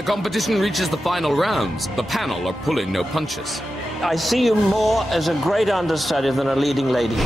the competition reaches the final rounds, the panel are pulling no punches. I see you more as a great understudy than a leading lady.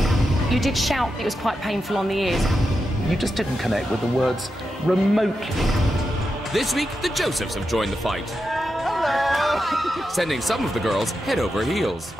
You did shout, it was quite painful on the ears. You just didn't connect with the words remotely. This week, the Josephs have joined the fight. Sending some of the girls head over heels.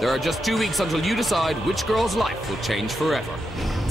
There are just two weeks until you decide which girl's life will change forever.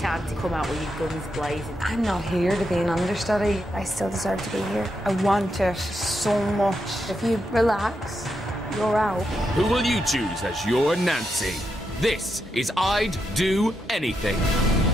Time to come out with your guns blazing. I'm not here to be an understudy. I still deserve to be here. I want it so much. If you relax, you're out. Who will you choose as your Nancy? This is I'd Do Anything.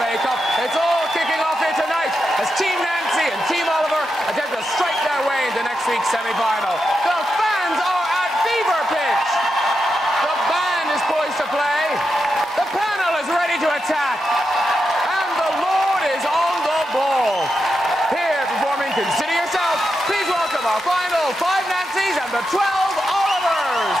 Consider Yourself, please welcome our final five Nancys and the 12 Olivers.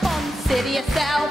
Consider yourself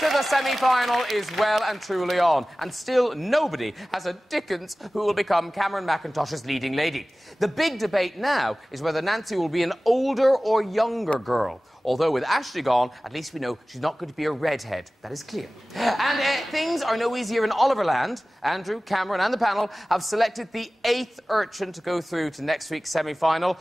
to the semi-final is well and truly on, and still nobody has a Dickens who will become Cameron Mackintosh's leading lady. The big debate now is whether Nancy will be an older or younger girl. Although with Ashley gone, at least we know she's not going to be a redhead. That is clear. And uh, things are no easier in Oliverland. Andrew, Cameron, and the panel have selected the eighth urchin to go through to next week's semi-final,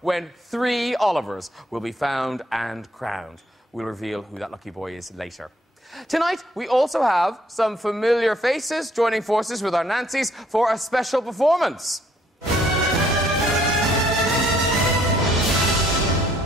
when three Olivers will be found and crowned. We'll reveal who that lucky boy is later. Tonight, we also have some familiar faces joining forces with our Nancys for a special performance.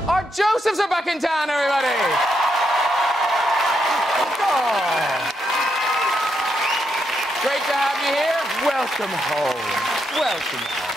Our Josephs are back in town, everybody! Oh. Great to have you here. Welcome home. Welcome home.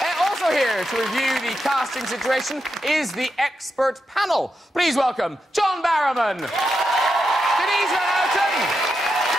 Uh, also here to review the casting situation is the expert panel. Please welcome John Barrowman, Denise Ebenezer Houghton,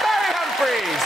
Barry Humphries,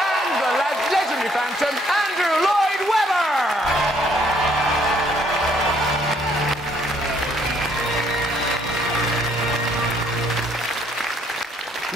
and the legendary Phantom, Andrew Lloyd Webber.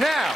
Now,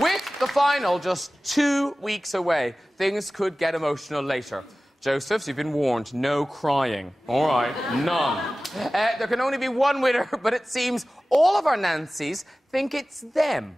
with the final just two weeks away, things could get emotional later. Josephs, you've been warned. No crying. All right, none. Uh, there can only be one winner, but it seems all of our Nancy's think it's them.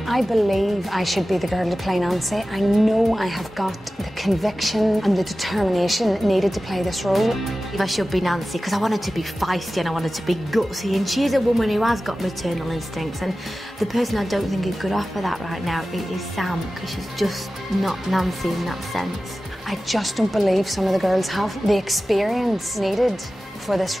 I believe I should be the girl to play Nancy. I know I have got the conviction and the determination needed to play this role. If I should be Nancy, because I wanted to be feisty and I wanted to be gutsy, and she's a woman who has got maternal instincts, and the person I don't think could offer that right now is Sam, because she's just not Nancy in that sense. I just don't believe some of the girls have the experience needed for this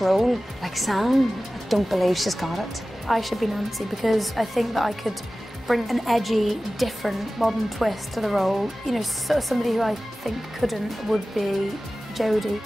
role. Like Sam, I don't believe she's got it. I should be Nancy because I think that I could bring an edgy, different, modern twist to the role. You know, so somebody who I think couldn't would be Jodie.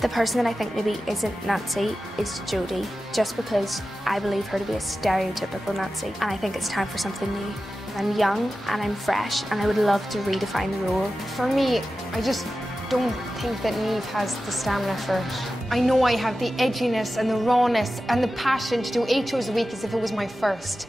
The person that I think maybe isn't Nancy is Jodie, just because I believe her to be a stereotypical Nancy, and I think it's time for something new. I'm young and I'm fresh, and I would love to redefine the role. For me, I just don't think that Neve has the stamina for it. I know I have the edginess and the rawness and the passion to do eight shows a week as if it was my first.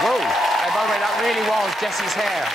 Whoa. Uh, by the way, that really was Jessie's hair.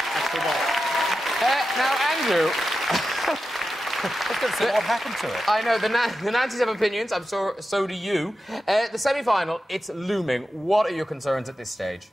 Uh, now, Andrew. so what happened to it? I know, the, Na- the Nancys have opinions, I'm sure so do you. Uh, the semi final, it's looming. What are your concerns at this stage?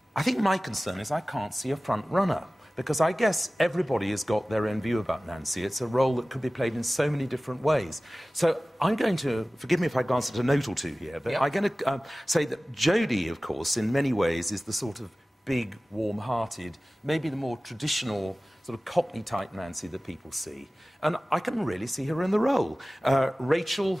I think my concern is I can't see a front runner. Because I guess everybody has got their own view about Nancy. It's a role that could be played in so many different ways. So I'm going to, forgive me if I glance at a note or two here, but Yep. I'm going to uh, say that Jodie, of course, in many ways is the sort of big, warm hearted, maybe the more traditional, sort of cockney type Nancy that people see. And I can really see her in the role. Uh, Rachel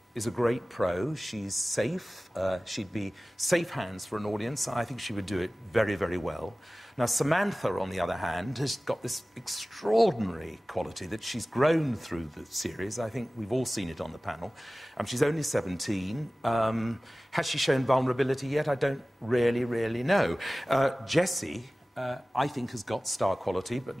is a great pro. She's safe. Uh, she'd be safe hands for an audience. I think she would do it very, very well. Now, Samantha, on the other hand, has got this extraordinary quality that she's grown through the series. I think we've all seen it on the panel. Um, she's only 17. Um, has she shown vulnerability yet? I don't really, really know. Uh, Jessie, uh, I think, has got star quality, but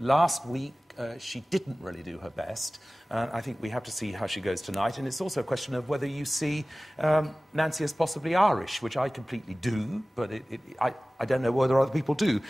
last week uh, she didn't really do her best. Uh, I think we have to see how she goes tonight. And it's also a question of whether you see um, Nancy as possibly Irish, which I completely do, but it, it, I, I don't know whether other people do.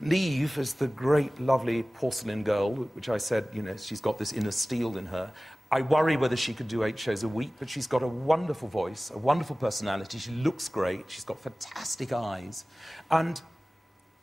Neve is the great, lovely porcelain girl, which I said, you know, she's got this inner steel in her. I worry whether she could do eight shows a week, but she's got a wonderful voice, a wonderful personality. She looks great. She's got fantastic eyes. And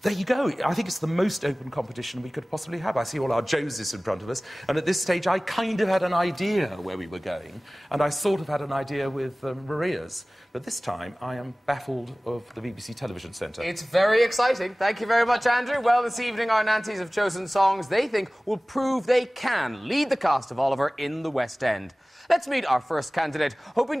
there you go. I think it's the most open competition we could possibly have. I see all our Joses in front of us, and at this stage, I kind of had an idea where we were going, and I sort of had an idea with um, Maria's. But this time, I am baffled of the BBC Television Centre. It's very exciting. Thank you very much, Andrew. Well, this evening, our Nancys have chosen songs they think will prove they can lead the cast of Oliver in the West End. Let's meet our first candidate, hoping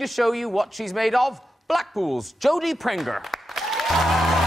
to show you what she's made of Blackpool's Jodie Prenger.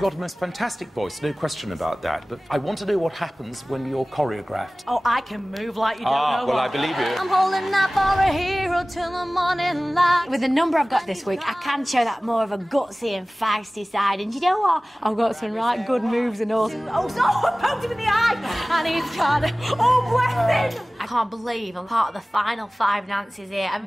Got a most fantastic voice, no question about that. But I want to know what happens when you're choreographed. Oh, I can move like you don't Ah, know well, what. I believe you. I'm holding up for a hero till the morning light. With the number I've got this week, I can show that more of a gutsy and feisty side. And you know what? I've got some right good moves and all. Oh, so I poked him in the eye, and he's gone. Oh, bless him! I can't believe I'm part of the final five Nancy's here. I'm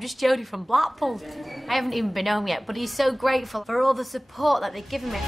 just Jodie from Blackpool. I haven't even been home yet, but he's so grateful for all the support that they've given me.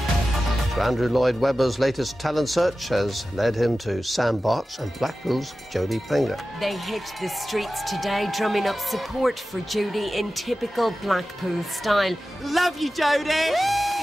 So Andrew Lloyd Webber's latest talent search has led him to Sam Box and Blackpool's Jodie Prenger. They hit the streets today, drumming up support for Judy in typical Blackpool style. Love you, Jodie!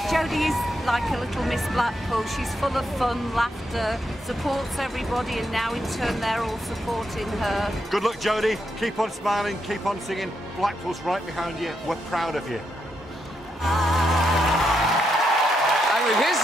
Jodie is like a little Miss Blackpool. She's full of fun, laughter, supports everybody, and now in turn they're all supporting her. Good luck, Jodie. Keep on smiling, keep on singing. Blackpool's right behind you. We're proud of you.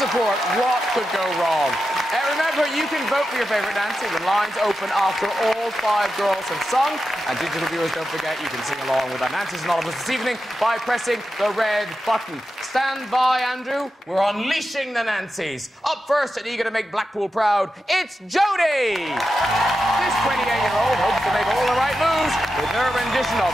Support, what could go wrong? Uh, remember, you can vote for your favourite Nancy. The lines open after all five girls have sung. And digital viewers, don't forget, you can sing along with our Nancy's Olivers this evening by pressing the red button. Stand by, Andrew. We're unleashing the Nancys. Up first and eager to make Blackpool proud, it's Jodie! This 28-year-old hopes to make all the right moves with her rendition of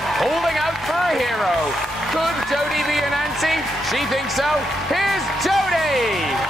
Holding Out for a Hero. Could Jodie be an auntie? She thinks so. Here's Jodie.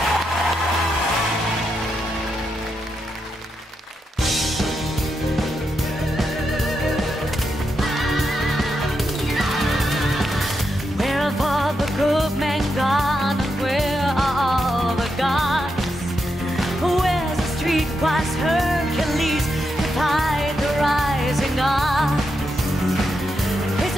all the good men gone.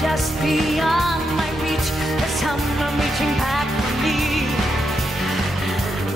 Just beyond my reach, there's someone reaching back for me,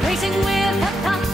racing with the thunder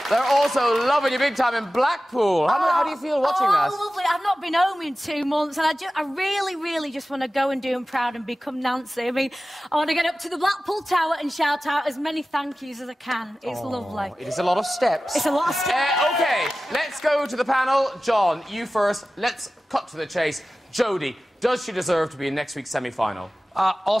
also loving you big time in Blackpool. How, how do you feel watching oh, that? lovely. I've not been home in two months, and I, I really, really just want to go and do him proud and become Nancy. I mean, I want to get up to the Blackpool Tower and shout out as many thank yous as I can. It's lovely. It is a lot of steps. It's a lot of steps. Uh, okay, let's go to the panel. John, you first. Let's cut to the chase. Jodie, does she deserve to be in next week's semi-final? Uh, all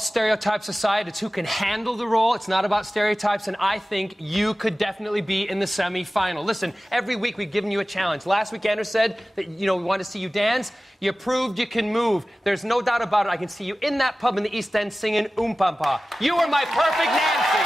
stereotypes aside, it's who can handle the role. It's not about stereotypes, and I think you could definitely be in the semi-final. Listen, every week we've given you a challenge. Last week, Andrew said that you know we want to see you dance. You proved you can move. There's no doubt about it. I can see you in that pub in the East End singing Oom-Pah-Pah. You are my perfect Nancy.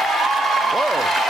Whoa.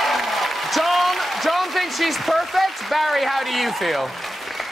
John, John thinks she's perfect. Barry, how do you feel?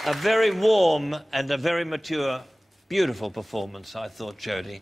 A very warm and a very mature, beautiful performance, I thought, Jodie.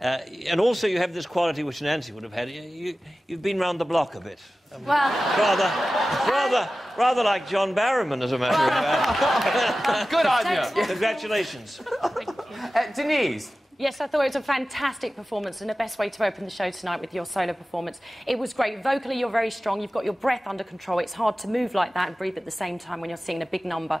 Uh, and also, you have this quality which Nancy would have had. You, you, you've been round the block a bit. Um, Well, rather, rather, rather like John Barrowman, as a matter of fact. Good on you. Congratulations. Uh, Denise. Yes, I thought it was a fantastic performance and the best way to open the show tonight with your solo performance. It was great. Vocally, you're very strong. You've got your breath under control. It's hard to move like that and breathe at the same time when you're singing a big number.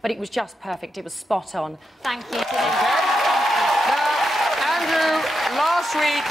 But it was just perfect. It was spot on. Thank you. Andrew, last week,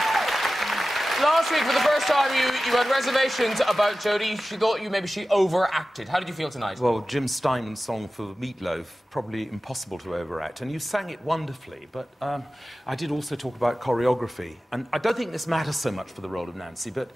last week for the first time you, you had reservations about Jodie. She thought you maybe she overacted. How did you feel tonight? Well, Jim Steinman's song for Meat Loaf, probably impossible to overact. And you sang it wonderfully, but um, I did also talk about choreography. And I don't think this matters so much for the role of Nancy, but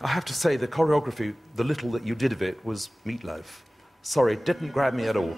I have to say the choreography, the little that you did of it, was Meatloaf. Sorry, it didn't grab me at all.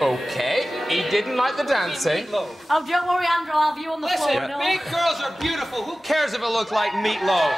Okay, he didn't like the dancing. Oh, don't worry, Andrew. I'll have you on the Listen, floor. no? big girls are beautiful. Who cares if it looks like meatloaf?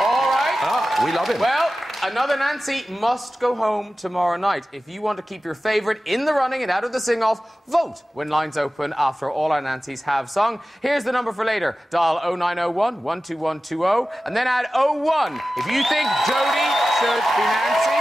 All right. Ah, we love him. Well, another Nancy must go home tomorrow night. If you want to keep your favourite in the running and out of the sing-off, vote when lines open after all our Nancys have sung. Here's the number for later. Dial 0901 12120 and then add 01 if you think Jodie should be Nancy.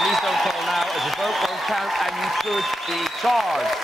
Please don't call now as a vote and you could be charged.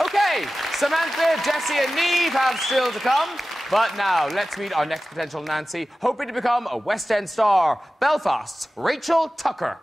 Okay, Samantha, Jessie, and Neve have still to come. But now, let's meet our next potential Nancy, hoping to become a West End star, Belfast's Rachel Tucker.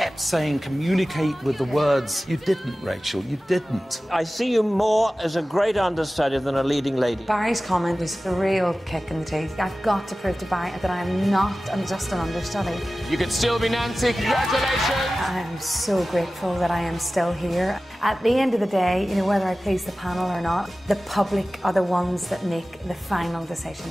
Kept saying communicate with the words. You didn't, Rachel. You didn't. I see you more as a great understudy than a leading lady. Barry's comment was a real kick in the teeth. I've got to prove to Barry that I am not I'm just an understudy. You could still be Nancy. Congratulations. I am so grateful that I am still here. At the end of the day, you know, whether I please the panel or not, the public are the ones that make the final decision.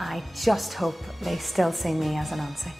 I just hope they still see me as an Nancy.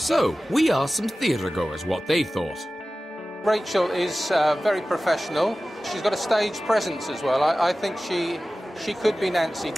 So, we asked some theatre goers what they thought. Rachel is uh, very professional. She's got a stage presence as well. I, I think she she could be Nancy.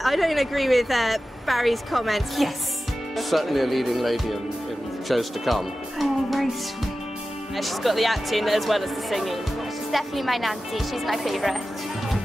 I don't agree with uh, Barry's comments. Yes. Certainly a leading lady in, in shows to come. Oh, very sweet. She's got the acting as well as the singing. She's definitely my Nancy. She's my favourite.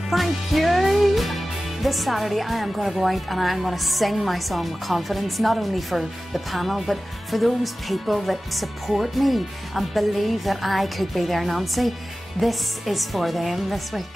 Thank you. This Saturday, I am going to go out and I am going to sing my song with confidence, not only for the panel, but for those people that support me and believe that I could be their Nancy. This is for them this week.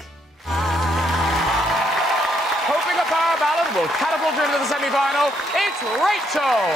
Hoping a power ballad will catapult her into the semi-final. It's Rachel.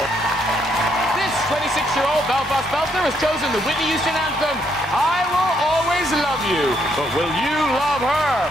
This 26-year-old Belfast belter has chosen the Whitney Houston anthem. I will always love you, but will you love her?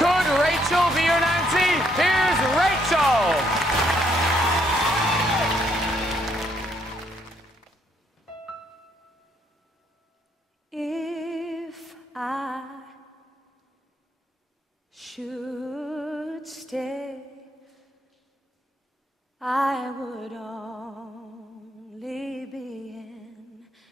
Could Rachel be your Nancy?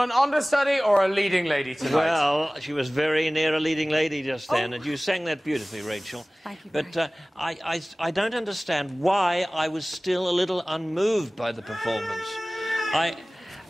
An understudy or a leading lady tonight? Well, she was very near a leading lady just then, and you sang that beautifully, Rachel. Thank you. But uh, I, I, I don't understand why I was still a little unmoved by the performance. I,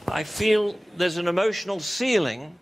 I feel there's an emotional ceiling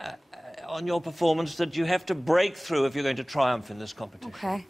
uh, uh, on your performance that you have to break through if you're going to triumph in this competition. Okay.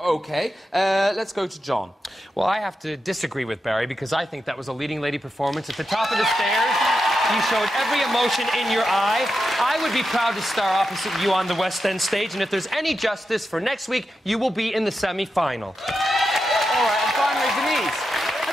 Okay, uh, let's go to John. Well, I have to disagree with Barry because I think that was a leading lady performance at the top of the stairs. You showed every emotion in your eye. I would be proud to star opposite you on the West End stage, and if there's any justice for next week, you will be in the semi final. All right, and finally, Denise.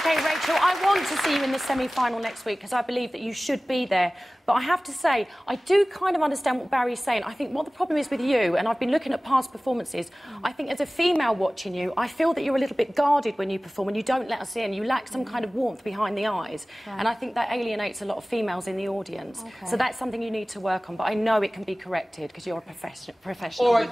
Okay, Rachel, I want to see you in the semi-final next week because I believe that you should be there. But I have to say, I do kind of understand what Barry's saying. I think what the problem is with you, and I've been looking at past performances, I think as a female watching you, I feel that you're a little bit guarded when you perform and you don't let us in. You lack some kind of warmth behind the eyes. Right. And I think that alienates a lot of females in the audience. Okay. So that's something you need to work on. But I know it can be corrected because you're a profession- professional. All right,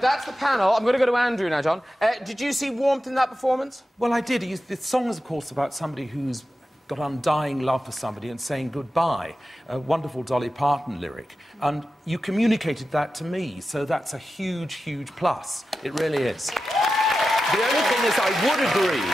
that's the panel. I'm going to go to Andrew now, John. Uh, did you see warmth in that performance? Well, I did. He's- The song is, of course, about somebody who's got undying love for somebody and saying goodbye. A wonderful Dolly Parton lyric. And you communicated that to me, so that's a huge, huge plus. It really is. The only thing is, I would agree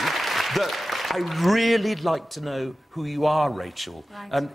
that I really like to know who you are, Rachel. Right. And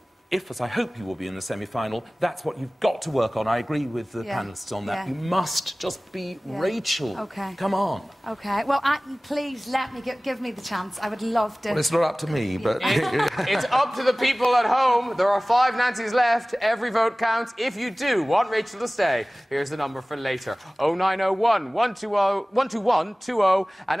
if, as I hope you will be in the semi final, that's what you've got to work on. I agree with the Yeah. panelists on that. Yeah. You must just be Yeah. Rachel. Okay. Come on. Okay. Well, I, please let me gi- give me the chance. I would love to. Well, it's not up to me, but. it's up to the people at home. There are five Nancys left. Every vote counts. If you do want Rachel to stay, here's the number for later 0901 120 121 20 and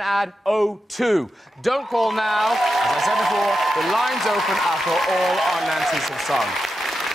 add 02. Don't call now. As I said before, the line's open after all our Nancys have sung.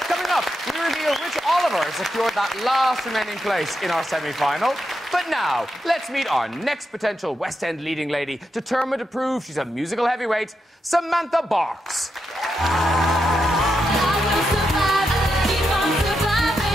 Coming up, we reveal which Oliver has secured that last remaining place in our semi final. But now, let's meet our next potential West End leading lady, determined to prove she's a musical heavyweight, Samantha Barks.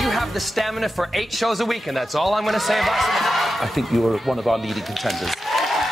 You have the stamina for eight shows a week, and that's all I'm going to say about Samantha. I think you are one of our leading contenders.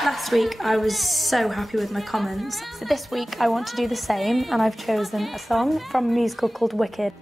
Last week I was so happy with my comments. So this week I want to do the same and I've chosen a song from a musical called Wicked.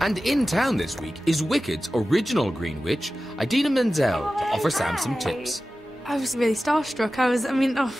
And in town this week is Wicked's original Green Witch, Idina Menzel, to offer Sam some tips. I was really starstruck. I was, I mean, oh,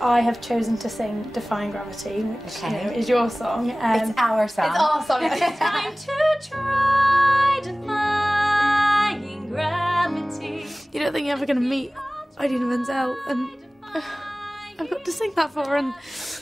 I have chosen to sing Defying Gravity, which you know, is your song. Um, It's our song. It's our song. It's time to try defying gravity. You don't think you're ever going to meet Idina Menzel, and uh, I've got to sing that for her, and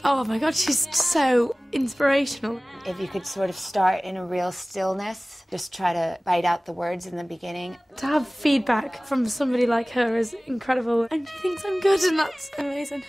oh my god, she's so inspirational. If you could sort of start in a real stillness, just try to bite out the words in the beginning. To have feedback from somebody like her is incredible, and she thinks I'm good, and that's amazing.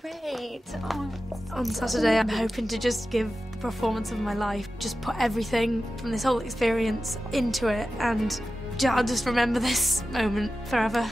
Great. Oh. On Saturday, I'm hoping to just give the performance of my life, just put everything from this whole experience into it, and I'll just remember this moment forever.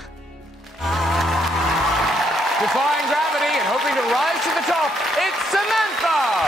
Defying gravity and hoping to rise to the top, it's Samantha!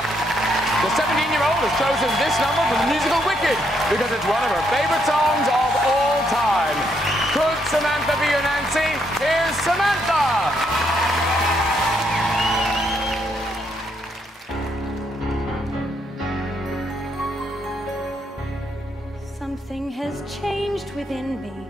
The 17 year old has chosen this number from the musical Wicked because it's one of her favourite songs of all time. Could Samantha be your Nancy? Here's Samantha! Something has changed within me.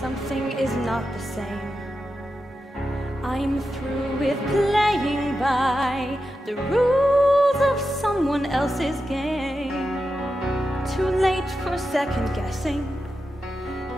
Something is not the same. I'm through with playing by the rules of someone else's game. Too late for second guessing.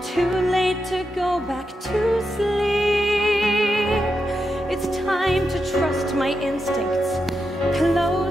Too late to go back to sleep. It's time to trust my instincts. Close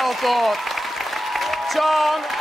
out what the panel thought. John.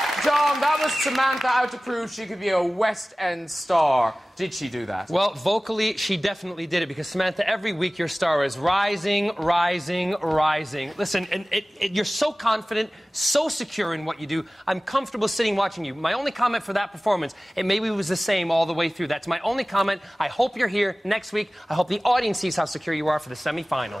John, that was Samantha out to prove she could be a West End star. Did she do that? Well, vocally, she definitely did it because Samantha, every week your star is rising, rising, rising. Listen, and it, it, you're so confident, so secure in what you do. I'm comfortable sitting watching you. My only comment for that performance, it maybe was the same all the way through. That's my only comment. I hope you're here next week. I hope the audience sees how secure you are for the semifinal.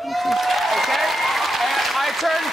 Turn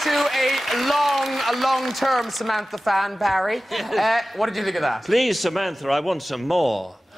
to a long, a long-term Samantha fan, Barry. Uh, what did you think of that? Please, Samantha, I want some more.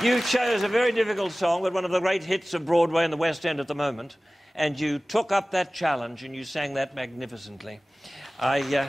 You chose a very difficult song, but one of the great hits of Broadway and the West End at the moment, and you took up that challenge and you sang that magnificently. I, uh,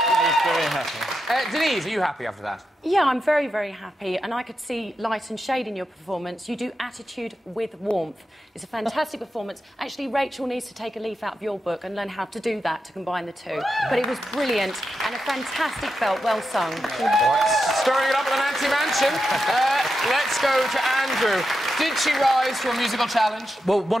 I was very happy. Uh, Denise, are you happy after that? Yeah, I'm very, very happy, and I could see light and shade in your performance. You do attitude with warmth. It's a fantastic performance. Actually, Rachel needs to take a leaf out of your book and learn how to do that to combine the two. But it was brilliant and a fantastic belt. Well sung. Stirring it up at the Nancy Mansion. Uh, let's go to Andrew. Did she rise to a musical challenge? Well, one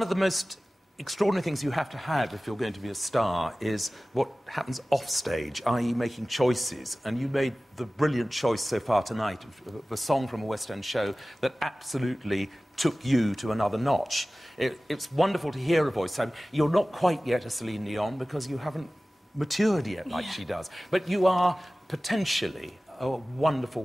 of the most extraordinary things you have to have if you're going to be a star is what happens off stage, i.e., making choices. And you made the brilliant choice so far tonight of a song from a West End show that absolutely took you to another notch. It, it's wonderful to hear a voice. I mean, you're not quite yet a Celine Dion because you haven't matured yet like she does. But you are potentially a wonderful,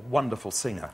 wonderful singer.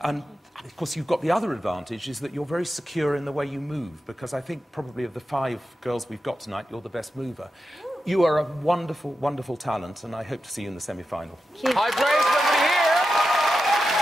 And of course, you've got the other advantage is that you're very secure in the way you move, because I think probably of the five girls we've got tonight, you're the best mover. You are a wonderful, wonderful talent, and I hope to see you in the semi final. High praise for everybody here.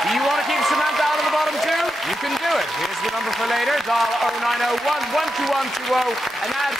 Do you want to keep Samantha out of the bottom two? You can do it. Here's the number for later. Dial 0901 12120 and add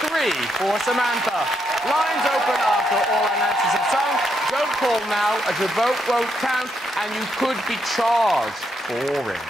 03 for Samantha. Lines open after all our Nancy's have sung. Don't call now, as your vote won't count, and you could be charged. Boring.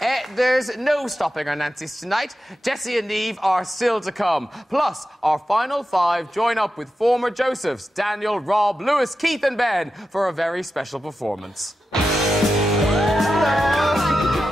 Eh, there's no stopping our Nancy's tonight. Jessie and Eve are still to come. Plus, our final five join up with former Josephs, Daniel, Rob, Lewis, Keith, and Ben for a very special performance.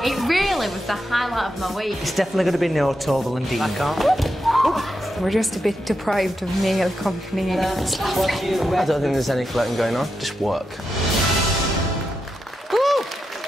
It really was the highlight of my week. It's definitely going to be no Torvill and Dean. I can't. We're just a bit deprived of male company. I don't think there's any flirting going on. Just work.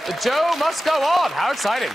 The Joe must go on. How exciting.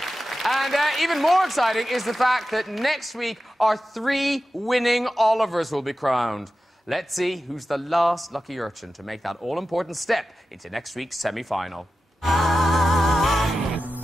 And uh, even more exciting is the fact that next week our three winning Olivers will be crowned. Let's see who's the last lucky urchin to make that all important step into next week's semi final.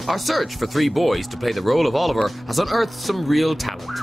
Our search for three boys to play the role of Oliver has unearthed some real talent.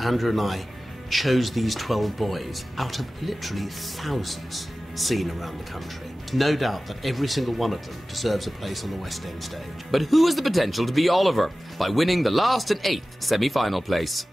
Andrew and I chose these 12 boys out of literally thousands seen around the country. No doubt that every single one of them deserves a place on the West End stage. But who has the potential to be Oliver by winning the last and eighth semi final place?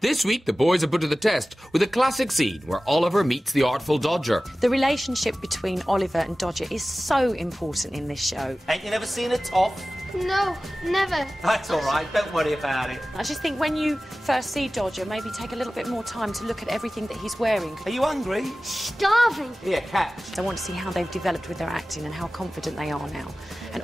This week, the boys are put to the test with a classic scene where Oliver meets the artful Dodger. The relationship between Oliver and Dodger is so important in this show. Ain't you never seen a toff? No, never. That's all right. Don't worry about it. I just think when you first see Dodger, maybe take a little bit more time to look at everything that he's wearing. Are you hungry? Starving. Yeah, catch. I want to see how they've developed with their acting and how confident they are now. And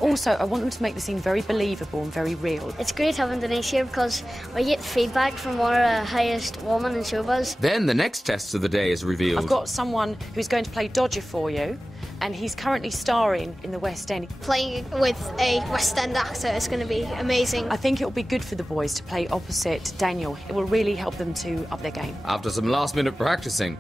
also, I want them to make the scene very believable and very real. It's great having Denise here because we get feedback from one of the highest women in showbiz. Then the next test of the day is revealed. I've got someone who's going to play Dodger for you, and he's currently starring in the West End. Playing with a West End actor is going to be amazing. I think it will be good for the boys to play opposite Daniel. It will really help them to up their game. After some last minute practicing,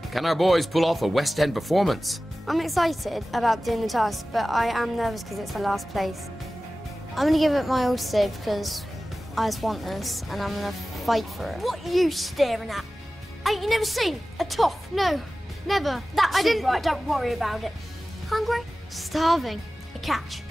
can our boys pull off a West End performance? I'm excited about doing the task, but I am nervous because it's the last place. I'm going to give it my all today because I just want this and I'm going to fight for it. What are you staring at? Ain't you never seen a toff? No, never. That's I didn't. right. Don't worry about it. Hungry? Starving. A catch.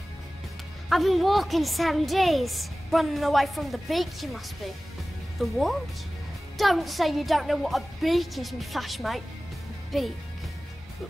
I've been walking seven days. Running away from the beach, you must be. The what? Don't say you don't know what a beak is, me flash mate. Beak?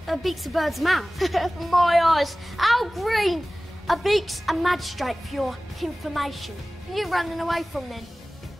A beak's a bird's mouth. My eyes, how green! A beak's a magistrate for your information. Are you running away from then?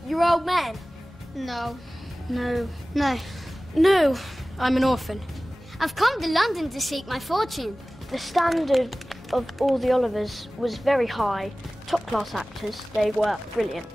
Your old man? No. No. No. No. I'm an orphan. I've come to London to seek my fortune. The standard of all the Olivers was very high. Top class actors, they were brilliant.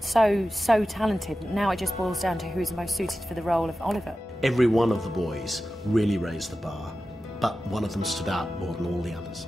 So, so talented. Now it just boils down to who's most suited for the role of Oliver. Every one of the boys really raised the bar, but one of them stood out more than all the others.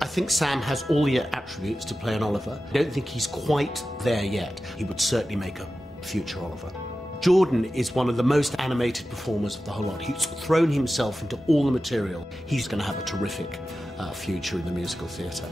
I think Sam has all the attributes to play an Oliver. I don't think he's quite there yet. He would certainly make a future Oliver. Jordan is one of the most animated performers of the whole lot. He's thrown himself into all the material. He's going to have a terrific uh, future in the musical theatre.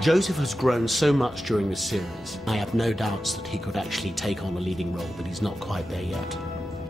Joseph has grown so much during this series. I have no doubts that he could actually take on a leading role, but he's not quite there yet.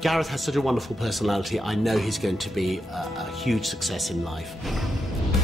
Gareth has such a wonderful personality. I know he's going to be a, a huge success in life.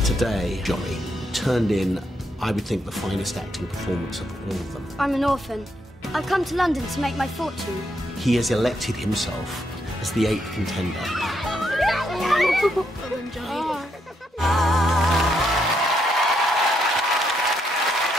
Today, Johnny turned in, I would think, the finest acting performance of all of them. I'm an orphan. I've come to London to make my fortune. He has elected himself as the eighth contender.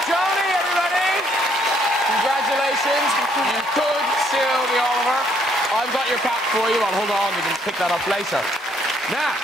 Johnny, everybody! Congratulations. You could still be Oliver. I've got your cap for you. I'll hold on. You can pick that up later. Now,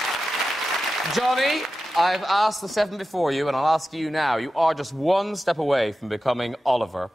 Johnny, I've asked the seven before you, and I'll ask you now. You are just one step away from becoming Oliver.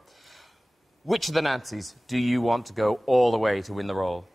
Which of the Nancys do you want to go all the way to win the role?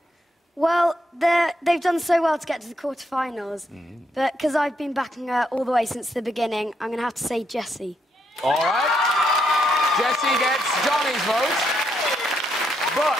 Well, they've done so well to get to the quarterfinals. Mm. But because I've been backing her all the way since the beginning, I'm going to have to say Jessie. All right. Jessie gets Johnny's vote. But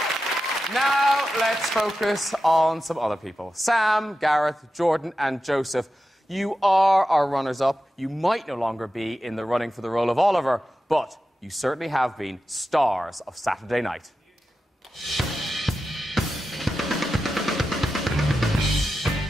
now let's focus on some other people. Sam, Gareth, Jordan, and Joseph. You are our runners up. You might no longer be in the running for the role of Oliver, but you certainly have been stars of Saturday night.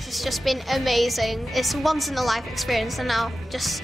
It's just been amazing. It's a once in a life experience, and I'll just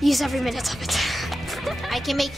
use every minute of it. I can make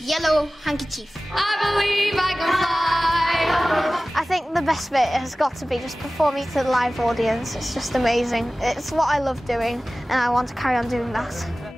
yellow handkerchief. I believe I can fly. I think the best bit has got to be just performing to the live audience. It's just amazing. It's what I love doing, and I want to carry on doing that.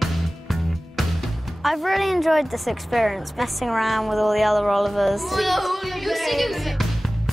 I've really enjoyed this experience, messing around with all the other Olivers.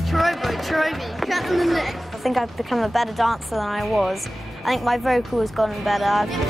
Troy boy, Troy in the neck. I think I've become a better dancer than I was. I think my vocal has gotten better. And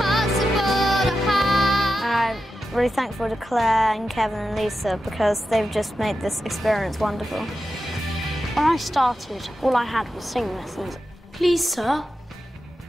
I'm really thankful to Claire and Kevin and Lisa because they've just made this experience wonderful. When I started, all I had was singing lessons. Please, sir,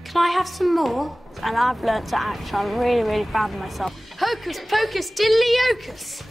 can I have some more? And I've learnt to act, so I'm really, really proud of myself. Hocus pocus diddly hocus!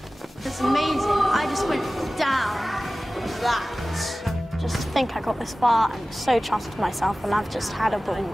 It's amazing. I just went down that. Just to think I got this far, I'm so chuffed with myself, and I've just had a ball.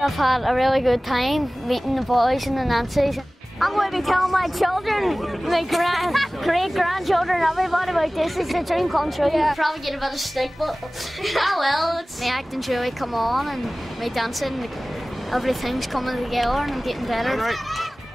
I've had a really good time meeting the boys and the Nancys. I'm going to be telling my children, my grand, great grandchildren, everybody about this. It's a dream come true. Yeah. Probably get a bit of stick, but oh well. It's... My acting really come on and my dancing, everything's coming together and I'm getting better. Right.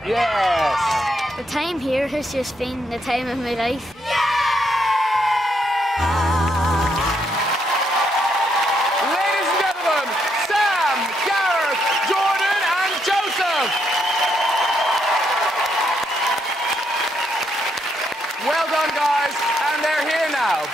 Yes! The time here has just been the time of my life. Ladies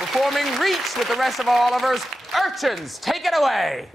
performing Reach with the rest of Olivers. Urchins, take it away.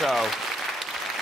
Results show.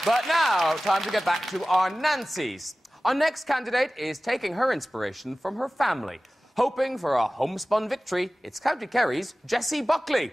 But now, time to get back to our Nancy's. Our next candidate is taking her inspiration from her family. Hoping for a homespun victory, it's County Kerry's Jessie Buckley.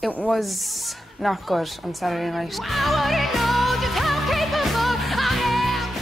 It was not good on Saturday night.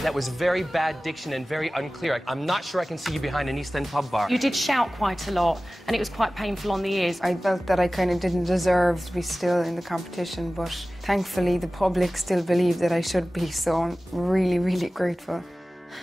That was very bad diction and very unclear. I'm not sure I can see you behind an East End pub bar. You did shout quite a lot, and it was quite painful on the ears. I felt that I kind of didn't deserve to be still in the competition, but thankfully the public still believe that I should be, so I'm really, really grateful.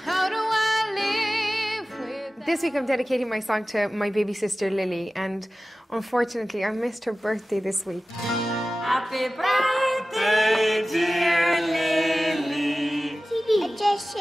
How do I live This week I'm dedicating my song to my baby sister Lily, and unfortunately I missed her birthday this week. Happy birthday, dear Lily.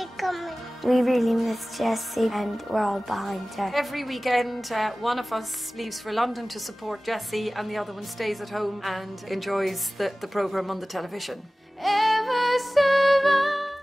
Jessie coming. We really miss Jessie and we're all behind her. Every weekend, uh, one of us leaves for London to support Jessie, and the other one stays at home and enjoys the, the programme on the television.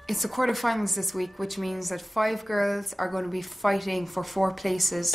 It's the quarterfinals this week, which means that five girls are going to be fighting for four places.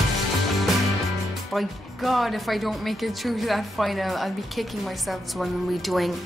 By God, if I don't make it through to that final, I'll be kicking myself. So I'm going to be doing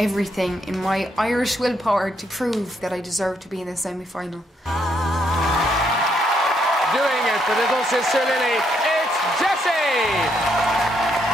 everything in my Irish willpower to prove that I deserve to be in the semi final. Doing it for little sister Lily, it's Jessie!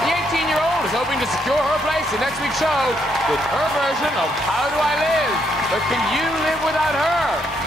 The 18 year old is hoping to secure her place in next week's show with her version of How Do I Live? But can you live without her?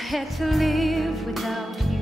Had to live without you,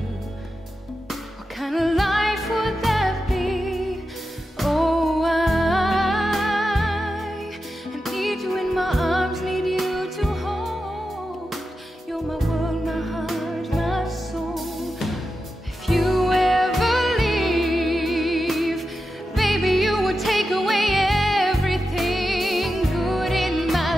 what kind of life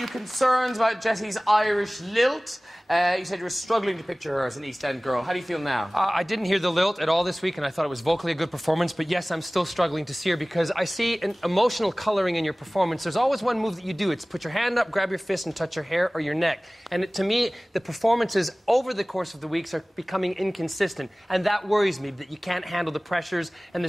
you concerned about Jessie's Irish lilt. Uh, you said you were struggling to picture her as an East End girl. How do you feel now? Uh, I didn't hear the lilt at all this week, and I thought it was vocally a good performance. But yes, I'm still struggling to see her because I see an emotional coloring in your performance. There's always one move that you do. It's put your hand up, grab your fist, and touch your hair or your neck. And it, to me, the performances over the course of the weeks are becoming inconsistent, and that worries me that you can't handle the pressures and the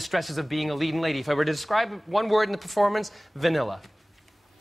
stresses of being a leading lady. If I were to describe one word in the performance, vanilla.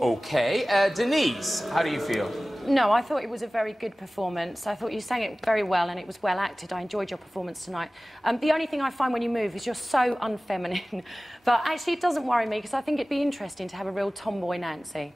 Okay, uh, Denise, how do you feel? No, I thought it was a very good performance. I thought you sang it very well and it was well acted. I enjoyed your performance tonight. Um, the only thing I find when you move is you're so unfeminine. but actually, it doesn't worry me because I think it'd be interesting to have a real tomboy Nancy.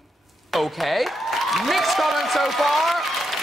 Okay. Mixed comments so far.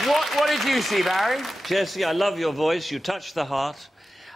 What, what did you see, Barry? Jessie, I love your voice. You touched the heart.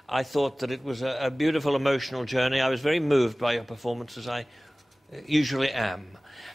I thought that it was a, a beautiful emotional journey. I was very moved by your performance, as I uh, usually am.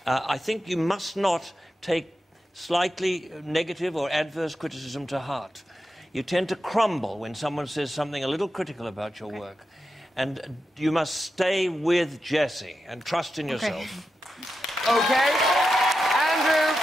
Uh, I think you must not take slightly negative or adverse criticism to heart. You tend to crumble when someone says something a little critical about your work. And you must stay with Jessie and trust in yourself. Okay. Andrew,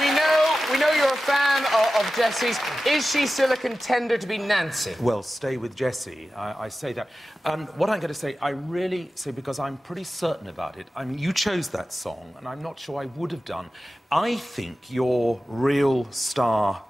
we know, we know you're a fan of, of Jessie's. Is she still a contender to be Nancy? Well, stay with Jessie. I, I say that. And what I'm going to say, I really say because I'm pretty certain about it. I mean, you chose that song, and I'm not sure I would have done. I think your real star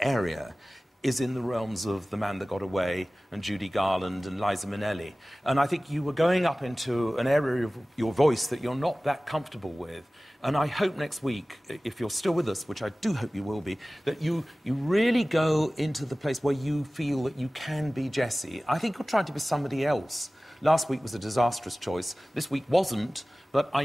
area is in the realms of The Man That Got Away and Judy Garland and Liza Minnelli. And I think you were going up into an area of your voice that you're not that comfortable with. And I hope next week, if you're still with us, which I do hope you will be, that you, you really go into the place where you feel that you can be Jessie. I think you're trying to be somebody else. Last week was a disastrous choice. This week wasn't, but I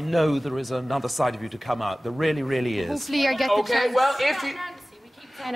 know there is another side of you to come out. There really, really is. Hopefully, I get the Okay, chance. well, if you.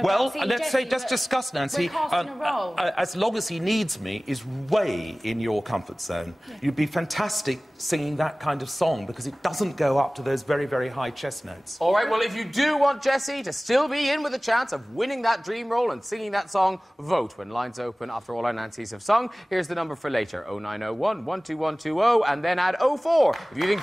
Well, let's say, let's discuss, Nancy. We're casting Um, a role. uh, as long as he needs me, is way in your comfort zone. You'd be fantastic singing that kind of song because it doesn't go up to those very, very high chest notes. All right, well, if you do want Jessie to still be in with a chance of winning that dream role and singing that song, vote when lines open after all our Nancys have sung. Here's the number for later 0901 12120 and then add 04 if you think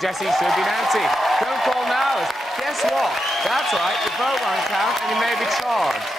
Jessie should be Nancy. Don't call now. Guess what? That's right, the vote won't count and you may be charged.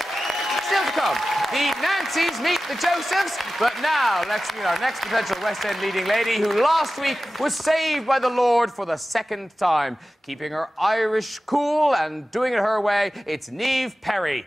Still to come, the Nancys meet the Josephs, but now let's meet our next potential West End leading lady who last week was saved by the Lord for the second time. Keeping her Irish cool and doing it her way, it's Niamh Perry.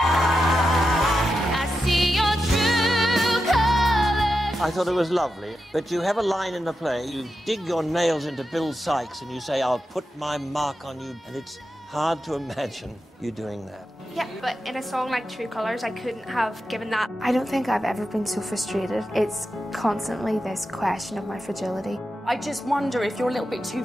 I see your true colors. I thought it was lovely. But you have a line in the play, you dig your nails into Bill Sikes and you say, I'll put my mark on you. And it's hard to imagine you doing that. Yeah, but in a song like True Colors, I couldn't have given that. I don't think I've ever been so frustrated. It's constantly this question of my fragility. I just wonder if you're a little bit too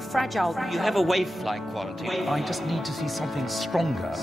fragile. You have a waif-like quality. I just need to see something stronger.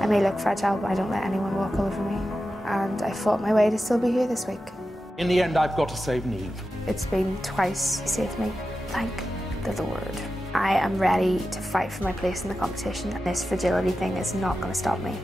I may look fragile, but I don't let anyone walk all over me. And I fought my way to still be here this week. In the end, I've got to save Niamh. It's been twice saved me. Thank the Lord. I am ready to fight for my place in the competition. and This fragility thing is not going to stop me.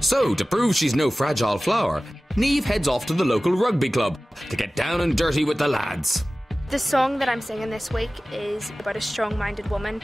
So, to prove she's no fragile flower, Niamh heads off to the local rugby club to get down and dirty with the lads. The song that I'm singing this week is about a strong minded woman.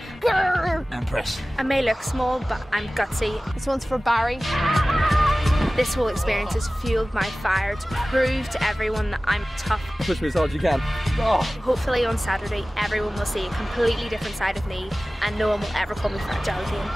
Empress. I may look small, but I'm gutsy. This one's for Barry. This whole experience has fueled my fire to prove to everyone that I'm tough. Push me as hard as you can. Oh. Hopefully on Saturday, everyone will see a completely different side of me and no one will ever call me fragile again.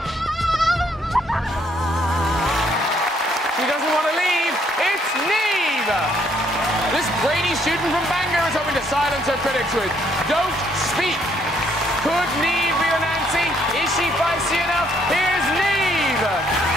She doesn't want to leave. It's Niamh. This brainy student from Bangor is hoping to silence her critics with Don't Speak. Could Niamh be your Nancy? Is she feisty enough? Here's Niamh.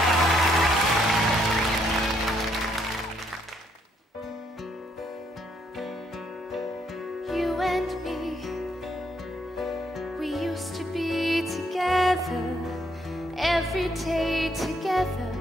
Every day together,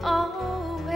always.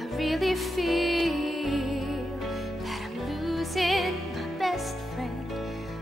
I really feel that I'm losing my best friend.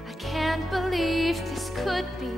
I can't believe this could be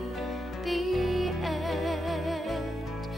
the end.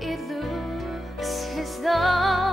It looks as though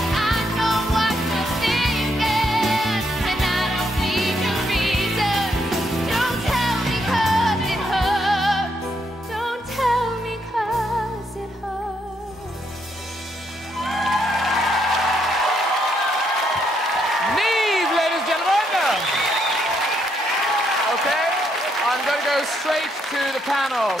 straight to the panel.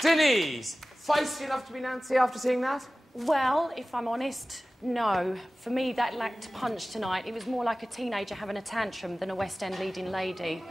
Denise, feisty enough to be Nancy after seeing that? Well, if I'm honest, no. For me, that lacked punch tonight. It was more like a teenager having a tantrum than a West End leading lady.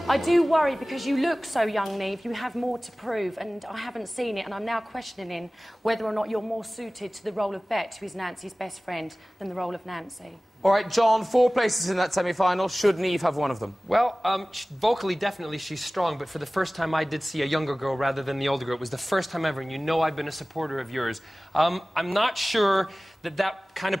I do worry because you look so young, Niamh. You have more to prove, and I haven't seen it, and I'm now questioning whether or not you're more suited to the role of Bet, who is Nancy's best friend, than the role of Nancy. All right, John, four places in that semi final. Should Niamh have one of them? Well, um, sh- vocally, definitely she's strong, but for the first time I did see a younger girl rather than the older girl. It was the first time ever, and you know I've been a supporter of yours. Um, I'm not sure that that kind of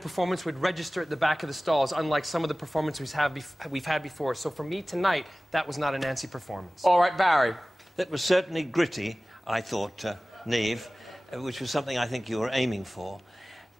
performance would register at the back of the stalls, unlike some of the performances we've had, bef- we've had before. So for me tonight, that was not a Nancy performance. All right, Barry. That was certainly gritty, I thought, uh, Niamh, uh, which was something I think you were aiming for.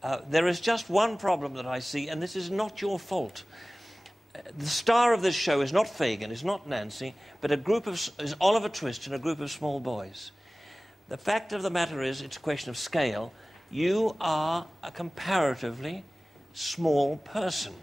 Uh, there is just one problem that I see, and this is not your fault. Uh, The star of this show is not Fagin, is not Nancy, but a group of is Oliver Twist and a group of small boys. The fact of the matter is, it's a question of scale. You are a comparatively small person.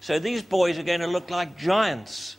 So these boys are going to look like giants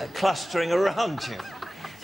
uh, clustering around you.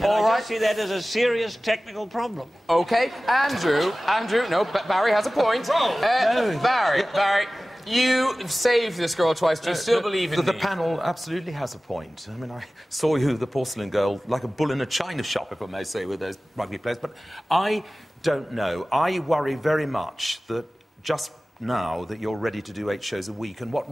And All I right. just see that as a serious technical problem. Okay, Andrew. Andrew, no, but Barry has a point. Uh, Barry, Barry, you've saved this girl twice. Do you Uh, still the- believe in the, the panel absolutely has a point. I mean, I saw you, the porcelain girl, like a bull in a china shop, if I may say, with those rugby players. But I don't know. I worry very much that just now that you're ready to do eight shows a week, and what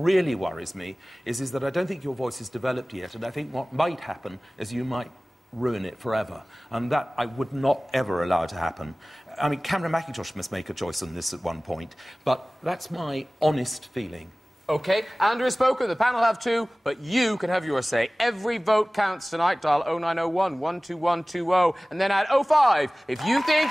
really worries me is, is that I don't think your voice is developed yet, and I think what might happen is you might ruin it forever. And that I would not ever allow to happen. I mean, Cameron Mackintosh must make a choice on this at one point, but that's my honest feeling. Okay, Andrew has spoken. The panel have two, but you can have your say. Every vote counts tonight. Dial 0901 12120 and then add 05 if you think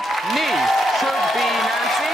Niamh should be Nancy.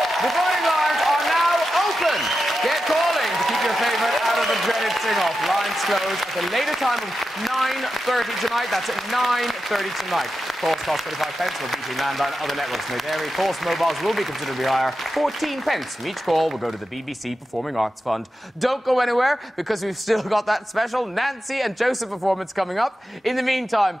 The voting lines are now open. Get calling to keep your favourite out of the dreaded sing-off. Lines close at the later time of 9.30 tonight. That's at 9.30 tonight. Calls cost 25 pence for BT Landline. Other networks may vary. Calls mobiles will be considerably higher. 14 pence from each call will go to the BBC Performing Arts Fund. Don't go anywhere because we've still got that special Nancy and Joseph performance coming up. In the meantime,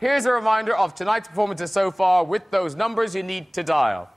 here's a reminder of tonight's performances so far with those numbers you need to dial.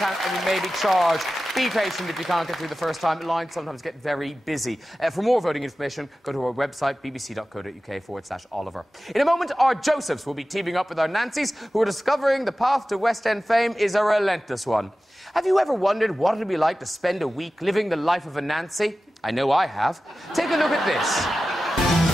As your vote won't count and you may be charged. Be patient if you can't get through the first time. Lines sometimes get very busy. Uh, for more voting information, go to our website, bbc.co.uk forward slash Oliver. In a moment, our Josephs will be teaming up with our Nancys, who are discovering the path to West End fame is a relentless one. Have you ever wondered what it'd be like to spend a week living the life of a Nancy? I know I have. Take a look at this.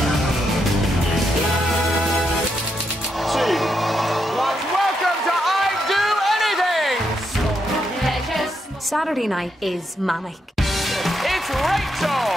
Saturday night is manic. It's Rachel!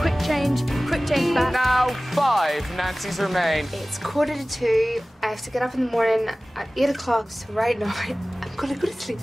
Quick change, quick change back. Now five Nancy's remain. It's quarter to two. I have to get up in the morning at eight o'clock. So right now, I'm gonna go to sleep.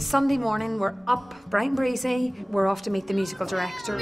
Sunday morning, we're up bright and breezy. We're off to meet the musical director.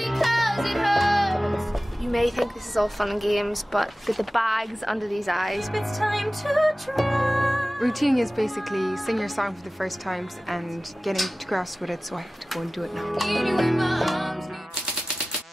You may think this is all fun and games, but with the bags under these eyes, it's time to try. Routine is basically sing your song for the first times and getting to grasp with it, so I have to go and do it now.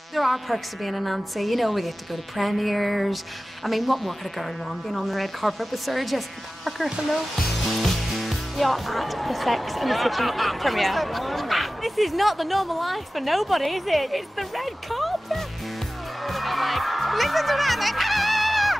There are perks to being a Nancy. You know, we get to go to premieres. I mean, what more could a girl want? Being on the red carpet with Sarah Jessica Parker, hello. You're at the Sex and the City premiere. This is not the normal life for nobody, is it? It's the red carpet. Listen to that, like, ah!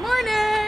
Morning!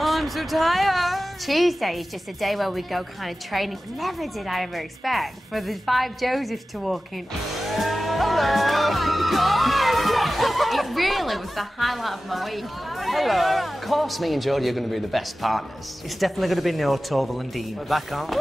I'm so tired. Tuesday is just a day where we go kind of training. Never did I ever expect for the five Josephs to walk in. Hello. it really was the highlight of my week. Hello. Of course, me and Jodie are going to be the best partners. It's definitely going to be Neil, Torvill and Dean. We're back on.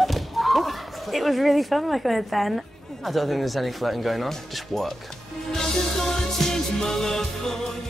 It was really fun working with Ben. I don't think there's any flirting going on. Just work.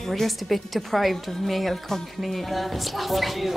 We're just a bit deprived of male company. It's lovely.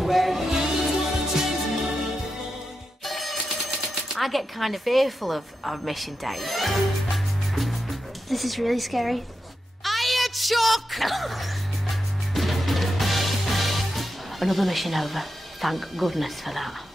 I get kind of fearful of, of mission day. This is really scary. I had shock! Another mission over. Thank goodness for that.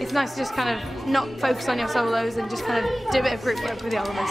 It's nice to just kind of not focus on your solos and just kind of do a bit of group work with the Olivers.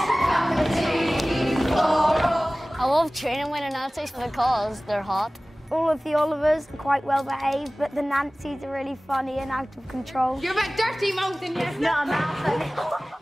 I love training with the Nancys because they're hot. All of the Olivers are quite well behaved, but the Nancys are really funny and out of control. You're a bit dirty mouthing, yeah. Not a mouth.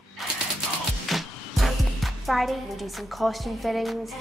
Friday, we'll do some costume fittings.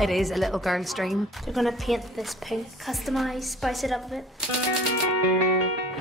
It is a little girl's dream. We're gonna paint this pink, customize, spice it up a bit.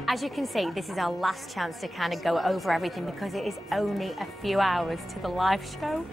As you can see, this is our last chance to kind of go over everything because it is only a few hours to the live show.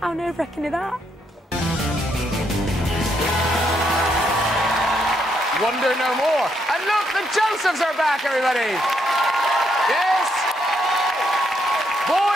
How nerve wracking is that? Wonder no more. And look, the Josephs are back, everybody. Yes.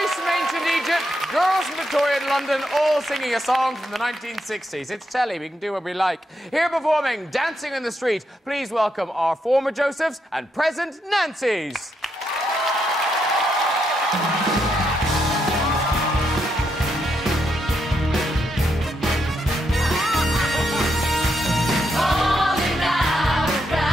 From ancient Egypt, girls from Victorian London, all singing a song from the 1960s. It's telly, we can do what we like. Here performing Dancing in the Street, please welcome our former Josephs and present Nancy's.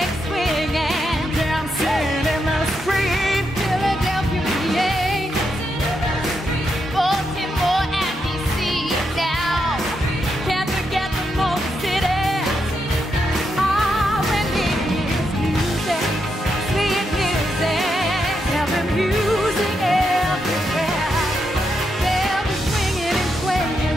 next swing.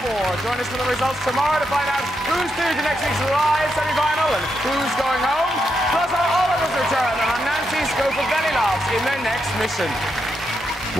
Four. Join us for the results tomorrow to find out who's through to next week's live semi-final and who's going home. Plus how Oliver's return and how Nancy's go for belly laughs in their next mission.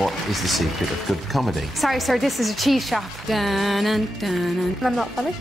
What is the secret of good comedy? Sorry, sir, this is a cheese shop. Dun, dun, dun, I'm not funny.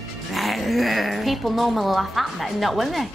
People normally laugh at me, not with me.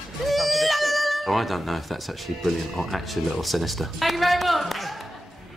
Oh, I don't know if that's actually brilliant or actually a little sinister. Thank you very much.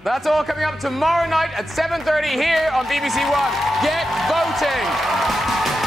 That's all coming up tomorrow night at 7.30 here on BBC One. Get voting!